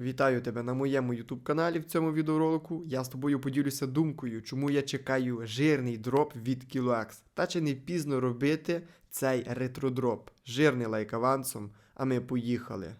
Вітаю тебе на моєму YouTube каналі. В цьому відеоролику я з тобою поділюся думкою, чому я чекаю жирний дроп від KiloX. Та чи не пізно робити цей ретродроп. Жирний лайк авансом, а ми поїхали.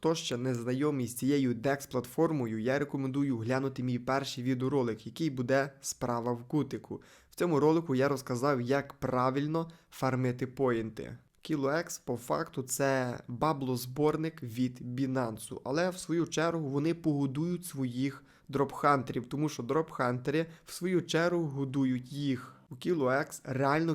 Хто ще не знайомий з цією DEX-платформою, я рекомендую глянути мій перший відеоролик, який буде справа в кутику. В цьому ролику я розказав, як правильно фармити поінти. KiloX по факту це баблозборник від Binance, але в свою чергу вони погодують своїх дропхантерів, тому що дропхантери в свою чергу годують їх. У KiloX реально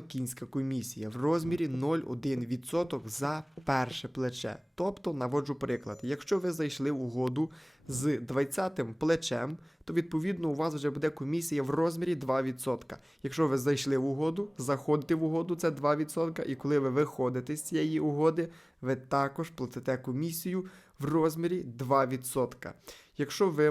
кінська комісія в розмірі 0,1% за перше плече. Тобто, наводжу приклад, якщо ви зайшли в угоду з 20-м плечем, то відповідно у вас вже буде комісія в розмірі 2%. Якщо ви зайшли в угоду, заходите в угоду, це 2%, і коли ви виходите з цієї угоди, ви також платите комісію в розмірі 2%. Якщо ви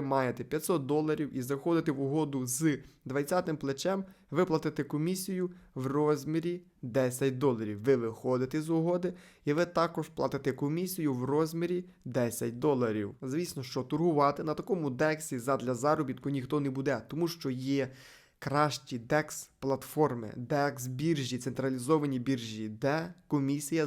маєте 500 доларів і заходите в угоду з 20-м плечем, ви платите комісію в розмірі 10 доларів. Ви виходите з угоди і ви також платите комісію в розмірі 10 доларів. Звісно, що торгувати на такому дексі задля заробітку ніхто не буде, тому що є кращі DEX платформи, DEX біржі, централізовані біржі, де комісія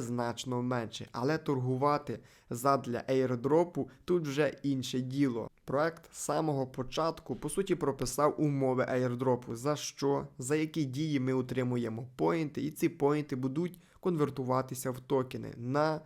значно менше. Але торгувати задля airdropу тут вже інше діло. Проект з самого початку по суті прописав умови airdropу, за що, за які дії ми отримуємо поінти, і ці поінти будуть конвертуватися в токени. На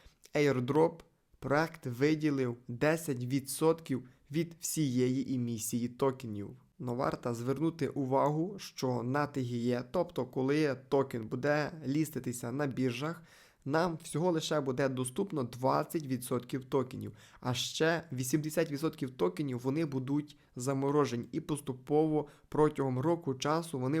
airdrop проект виділив 10% від всієї емісії токенів. Но варто звернути увагу, що на TGE, тобто коли токен буде ліститися на біржах, нам всього лише буде доступно 20% токенів, а ще 80% токенів вони будуть заморожені і поступово протягом року часу вони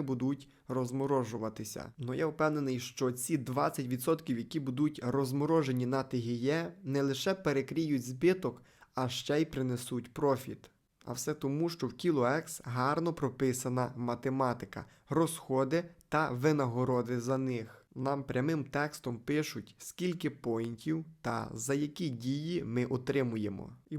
будуть розморожуватися. Ну я впевнений, що ці 20%, які будуть розморожені на TGE, не лише перекриють збиток, а ще й принесуть профіт. А все тому, що в KiloX гарно прописана математика, розходи та винагороди за них. Нам прямим текстом пишуть, скільки поінтів та за які дії ми отримуємо. І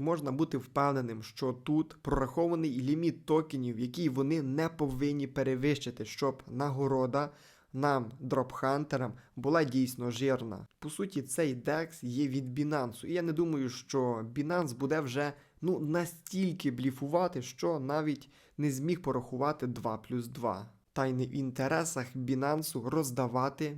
можна бути впевненим, що тут прорахований ліміт токенів, який вони не повинні перевищити, щоб нагорода нам, дропхантерам, була дійсно жирна. По суті, цей DEX є від Binance. І я не думаю, що Binance буде вже ну, настільки бліфувати, що навіть не зміг порахувати 2 плюс 2. Та й не в інтересах Binance роздавати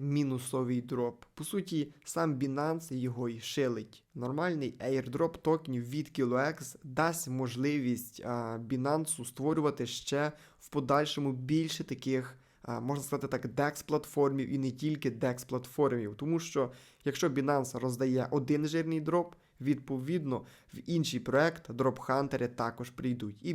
мінусовий дроп. По суті, сам Binance його й шилить. Нормальний airdrop токенів від KiloX дасть можливість а, Binance створювати ще в подальшому більше таких можна сказати так, DEX-платформів і не тільки DEX-платформів. Тому що якщо Binance роздає один жирний дроп, відповідно в інший проект дропхантери також прийдуть. І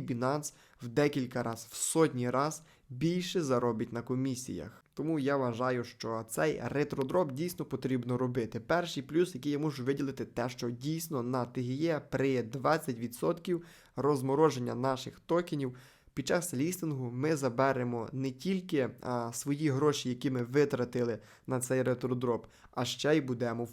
Binance в декілька разів, в сотні раз більше заробить на комісіях. Тому я вважаю, що цей ретродроп дійсно потрібно робити. Перший плюс, який я можу виділити, те, що дійсно на TGE при 20% розмороження наших токенів. Під час лістингу ми заберемо не тільки а, свої гроші, які ми витратили на цей ретродроп, а ще й будемо в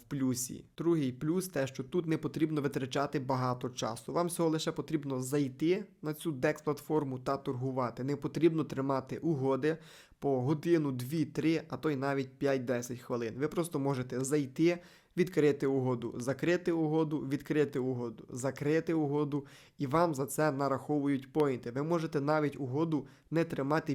плюсі. Другий плюс те, що тут не потрібно витрачати багато часу. Вам всього лише потрібно зайти на цю DEX-платформу та торгувати. Не потрібно тримати угоди по годину, 2-3, а то й навіть 5-10 хвилин. Ви просто можете зайти відкрити угоду, закрити угоду, відкрити угоду, закрити угоду, і вам за це нараховують поінти. Ви можете навіть угоду не тримати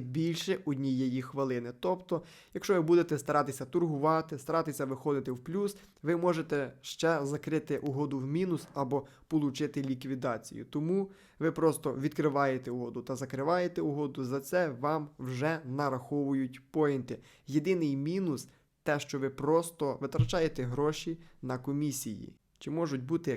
більше однієї хвилини. Тобто, якщо ви будете старатися торгувати, старатися виходити в плюс, ви можете ще закрити угоду в мінус або отримати ліквідацію. Тому ви просто відкриваєте угоду та закриваєте угоду. За це вам вже нараховують поінти. Єдиний мінус те, що ви просто витрачаєте гроші на комісії. Чи можуть бути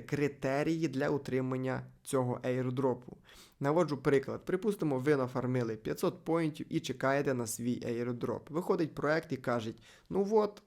критерії для утримання цього airdropу? Наводжу приклад. Припустимо, ви нафармили 500 поінтів і чекаєте на свій airdrop. Виходить проект і каже, ну от,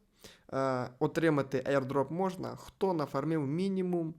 е, отримати airdrop можна, хто нафармив мінімум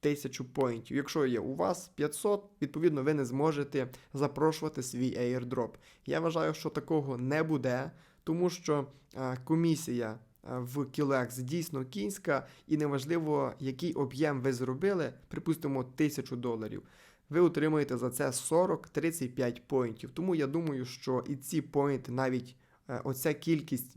1000 поінтів. Якщо є у вас 500, відповідно, ви не зможете запрошувати свій airdrop. Я вважаю, що такого не буде, тому що е, комісія е, в Kilex дійсно кінська, і неважливо, який об'єм ви зробили, припустимо, 1000 доларів. Ви отримуєте за це 40-35 поінтів. Тому я думаю, що і ці поінти, навіть е, оця кількість,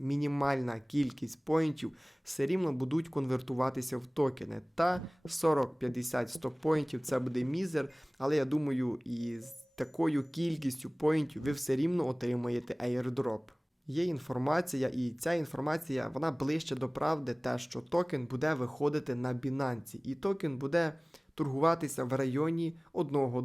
мінімальна кількість поінтів, все рівно будуть конвертуватися в токени. Та 40, 50, 100 поінтів це буде мізер, але я думаю, і з такою кількістю поінтів ви все рівно отримаєте airdrop. Є інформація, і ця інформація вона ближче до правди, те, що токен буде виходити на Binance, і токен буде торгуватися в районі 1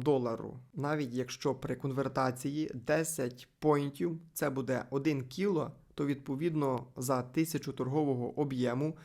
долару. Навіть якщо при конвертації 10 поінтів це буде 1 кіло, то відповідно за 1000 торгового об'єму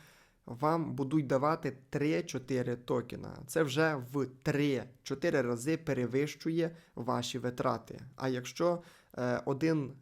вам будуть давати 3-4 токена. Це вже в 3-4 рази перевищує ваші витрати. А якщо е, один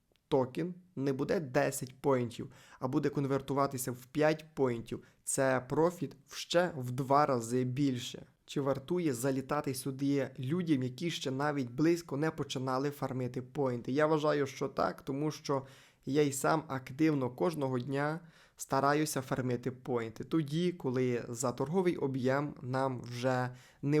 токен не буде 10 поінтів, а буде конвертуватися в 5 поінтів, це профіт ще в 2 рази більше. Чи вартує залітати сюди людям, які ще навіть близько не починали фармити поінти? Я вважаю, що так, тому що я й сам активно кожного дня стараюся фармити поінти. Тоді, коли за торговий об'єм нам вже не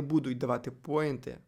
будуть давати поінти,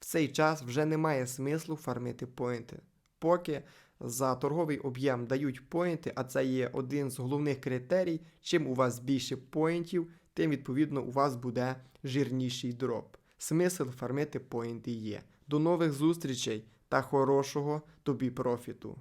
в цей час вже немає смислу фармити поінти. Поки за торговий об'єм дають поінти, а це є один з головних критерій. Чим у вас більше поінтів, тим відповідно у вас буде жирніший дроп. Смисл фармити поінти є. До нових зустрічей та хорошого тобі профіту!